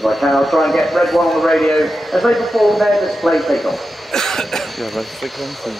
If I can, I'll try and get Red One on the radio as they perform their display takeoff. Jävla frekvensen.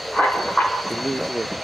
Helvete.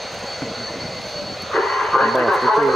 Han bara ska till.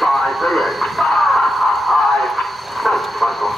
Five minutes. Five.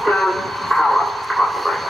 Two. Power. Button break.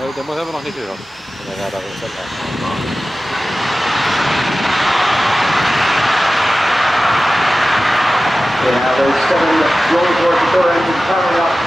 Nej, det måste vara något nytt idag. Den är räddare istället. We have those seven Rolls Royce Adour engines powering up as they position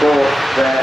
for their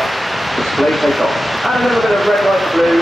display takeoff. And a little bit of red, white blue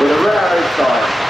with a red arrow sign.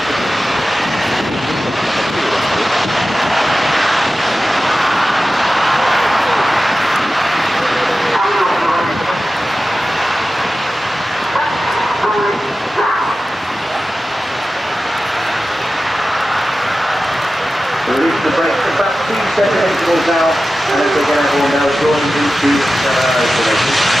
Release the brakes at about two second intervals now, and as everyone now joins into seven arrows formation.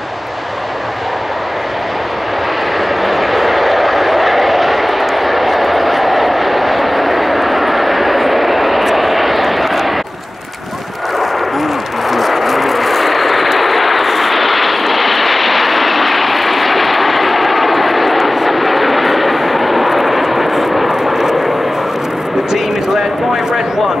The team is led by Red One,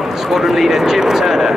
leader Jim Turner.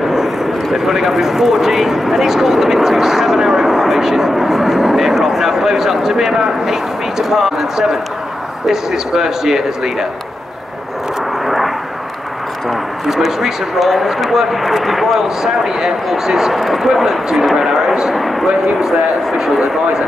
They're putting up in 4G, and he's called them into seven arrow formation. The aircraft now close up to be about eight feet apart and seven. This is his first year as leader. His most recent role has been working with the Royal Saudi Air Forces, equivalent to the Red Arrows, where he was their official advisor.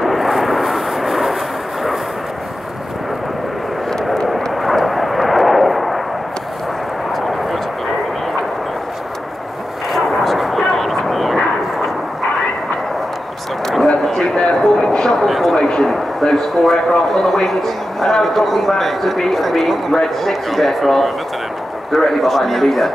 We have the team there forming shuttle formation. Those four aircraft on the wings are now dropping back to be a big Red 60 aircraft directly behind the leader.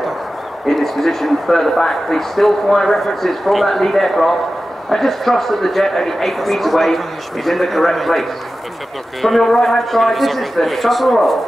In this position further back, they still fly references from that lead aircraft and just trust that the jet only 8 feet away is in the correct place. From your right hand side, this is the shuttle roll.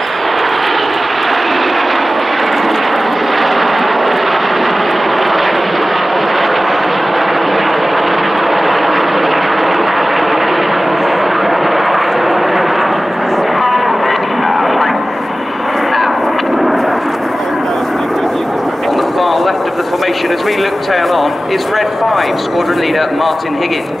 On the far left of the formation, as we look tail on, is Red 5 Squadron Leader Martin Higgins.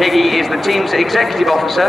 Higgy is the team's executive officer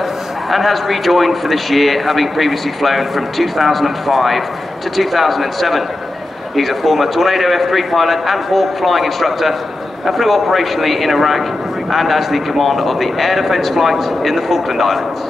and has rejoined for this year, having previously flown from 2005 to 2007. He's a former Tornado F3 pilot and Hawk flying instructor and flew operationally in Iraq and as the commander of the air defense flight in the Falkland Islands.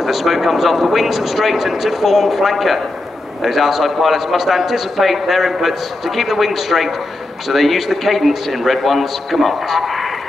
As the smoke comes off, the wings have straightened to form flanker. Those outside pilots must anticipate their inputs to keep the wings straight, so they use the cadence in Red One's commands.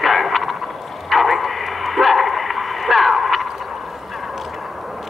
Go. Copy. Left. Now.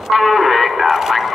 Moving. Now, thanks.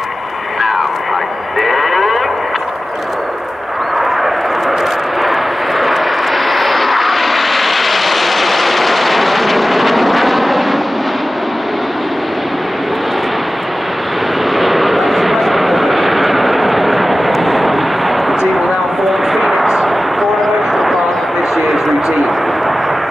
Now, right. Dig. The team will now form Phoenix for an emotional part of this year's routine.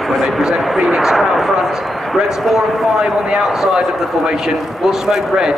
When they present Phoenix crown front, Reds 4 and 5 on the outside of the formation will smoke red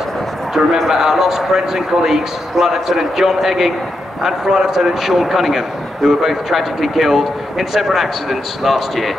to remember our lost friends and colleagues, Flight Lieutenant Jon Egging and Flight Lieutenant Sean Cunningham, who were both tragically killed in separate accidents last year.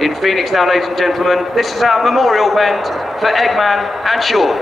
In Phoenix now, ladies and gentlemen, this is our memorial bend for Eggman and Sean.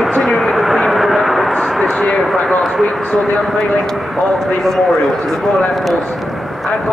Continuing with the theme of remembrance this year, in fact last week, saw the unveiling of the memorial to the Royal Air Force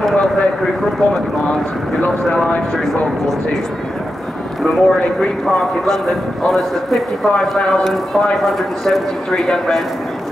Commonwealth Aircrew from Bomber Command who lost their lives during World War II. The memorial Green Park in London honours the 55,573 young men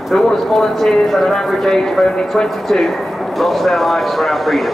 who all as volunteers at an average age of only 22 lost their lives for our freedom.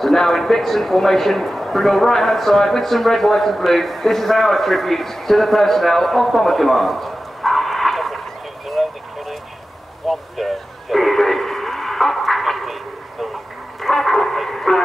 So now in Vixen formation, from your right hand side with some red, white and blue, this is our tribute to the personnel of Bomber Command. The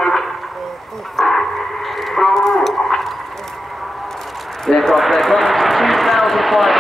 2,500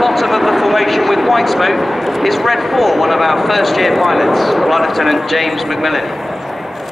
bottom of the formation with white smoke is Red 4, one of our first year pilots, Flight Lieutenant James McMillan.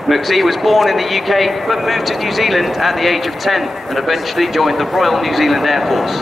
McSee was born in the UK but moved to New Zealand at the age of 10 and eventually joined the Royal New Zealand Air Force.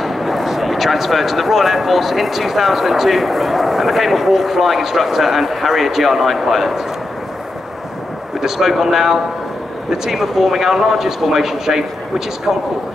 He transferred to the Royal Air Force in 2002 and became a Hawk flying instructor and Harrier GR9 pilot. With the smoke on now, the team are forming our largest formation shape, which is Concorde.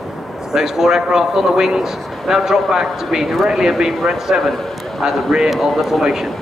Those four aircraft on the wings now drop back to be directly abeam Red 7 at the rear of the formation.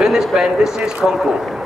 In this bend, this is Concorde.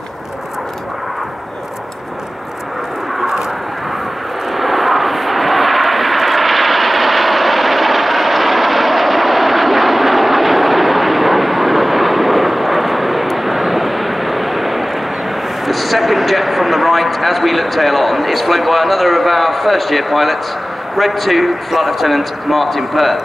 Second jet from the right, as we look tail on, is flown by another of our first year pilots, Red 2 Flight Lieutenant Martin Pert.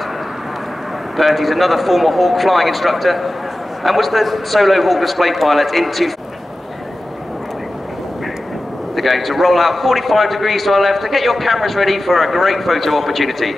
Pert is another former Hawk flying instructor and was the solo Hawk display pilot in two. They're going to roll out 45 degrees to our left to get your cameras ready for a great photo opportunity.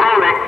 Rolling.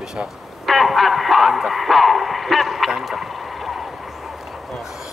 Bisa. Four and five. Roll. Left. Tanka.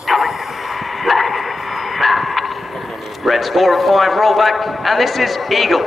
Coming. Left. 4 and 5 roll back, and this is Eagle.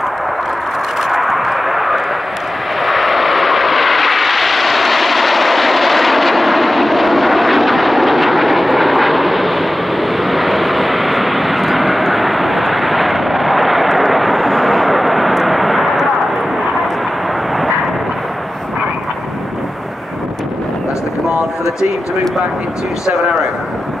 That's the command for the team to move back into 7 Arrow.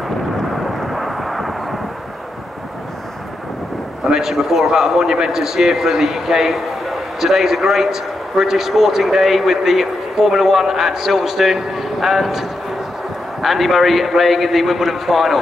I mentioned before about a monumentous year for the UK. Today's a great British sporting day with the Formula One at Silverstone and Andy Murray playing in the Wimbledon final.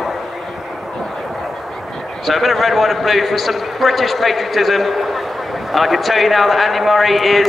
So a bit of red, white and blue for some British patriotism. And I can tell you now that Andy Murray is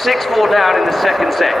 6-4 down in the second set.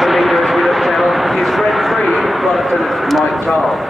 The leader, as we look down, is Red 3, Lieutenant Mike Charles.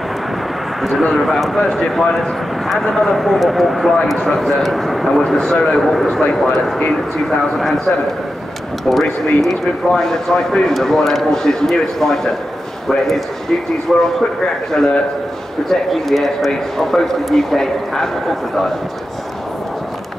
He's another of our first year pilots and another former Hawk flying instructor and was the solo Hawk display pilot in 2007. More recently, he's been flying the Typhoon, the Royal Air Force's newest fighter, where his duties were on quick reaction alert, protecting the airspace of both the UK and the Falkland Islands.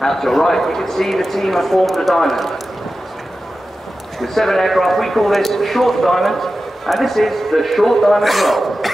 Out to your right, you can see the team have formed a diamond. With seven aircraft, we call this short diamond, and this is the short diamond roll.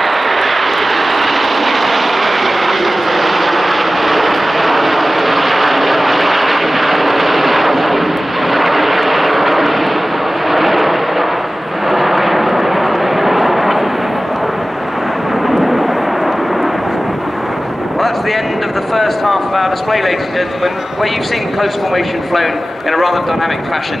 The end of the first half of our display, ladies and gentlemen, where you've seen close formation flown in a rather dynamic fashion.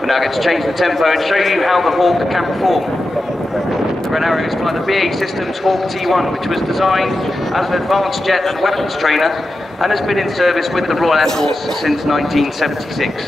We now get to change the tempo and show you how the Hawk can perform. The Red Arrows fly the BAE Systems Hawk T1, which was designed as an advanced jet and weapons trainer and has been in service with the Royal Air Force since 1976.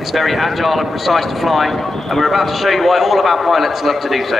It's very agile and precise to fly, and we're about to show you why all of our pilots love to do so.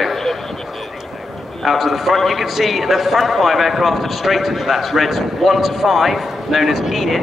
Out to the front, you can see the front five aircraft have straightened. That's Reds 1 to 5, known as Enid,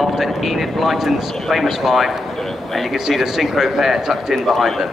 after Enid Blyton's famous five. And you can see the synchro pair tucked in behind them.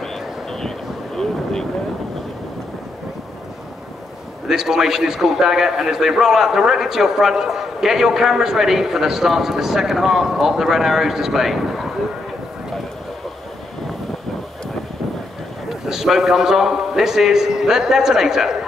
This formation is called Dagger, and as they roll out directly to your front, get your cameras ready for the start of the second half of the Red Arrows display. The smoke comes on. This is the detonator.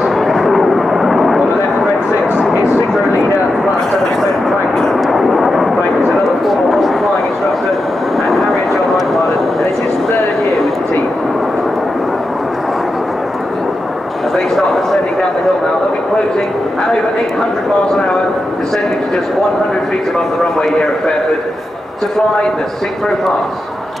Hundred feet above the runway here at Fairford to fly the synchro pass.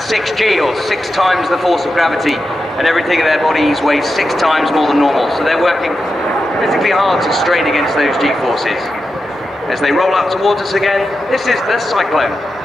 6G, or six times the force of gravity, and everything in their bodies weighs six times more than normal, so they're working physically hard to strain against those G forces. As they roll up towards us again, this is the Cyclone.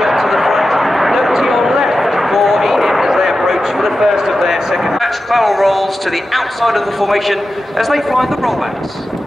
to the front. Look to your left for Enid as they approach for the first of their second match. Barrel rolls to the outside of the formation as they fly the rollbacks.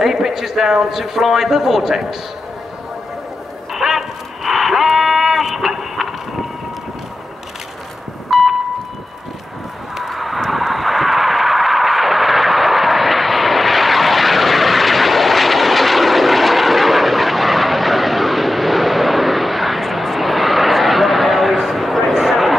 Eight pitches down to fly the Vortex.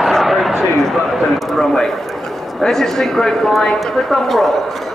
Synchro 2, button the runway. And this is synchro flying the double roll.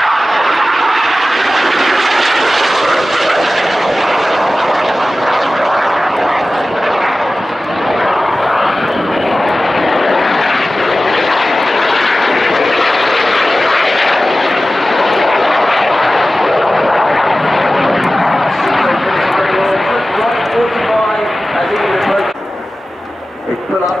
They pull up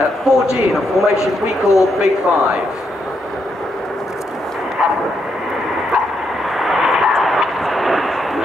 at 4G in a formation we call Big Five.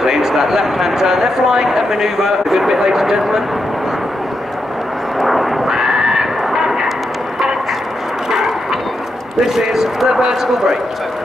They into that left-hand turn, they're flying a manoeuvre. A good bit, ladies and gentlemen. This is the vertical break.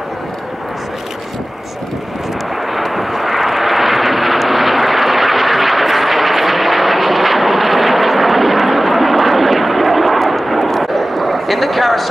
In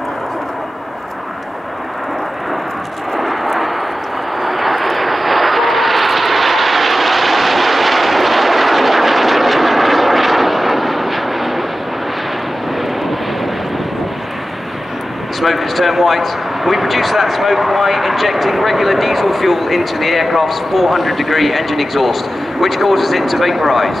Turned white. We produce that smoke by injecting regular diesel fuel into the aircraft's 400 degree engine exhaust, which causes it to vaporise.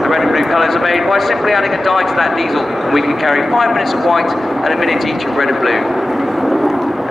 The red and blue colours are made by simply adding a dye to that diesel, and we can carry five minutes of white and a minute each of red and blue.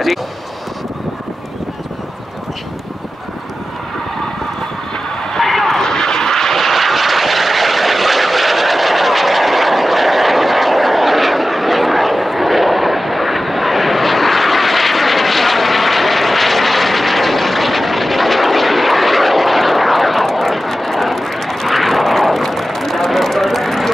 As e-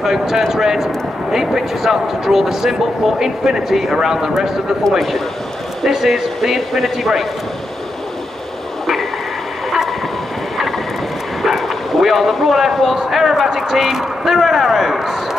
Smoke turns red. He pitches up to draw the symbol for infinity around the rest of the formation. This is the infinity break. We are the Royal Air Force aerobatic team, the Red Arrows.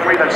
Gewoon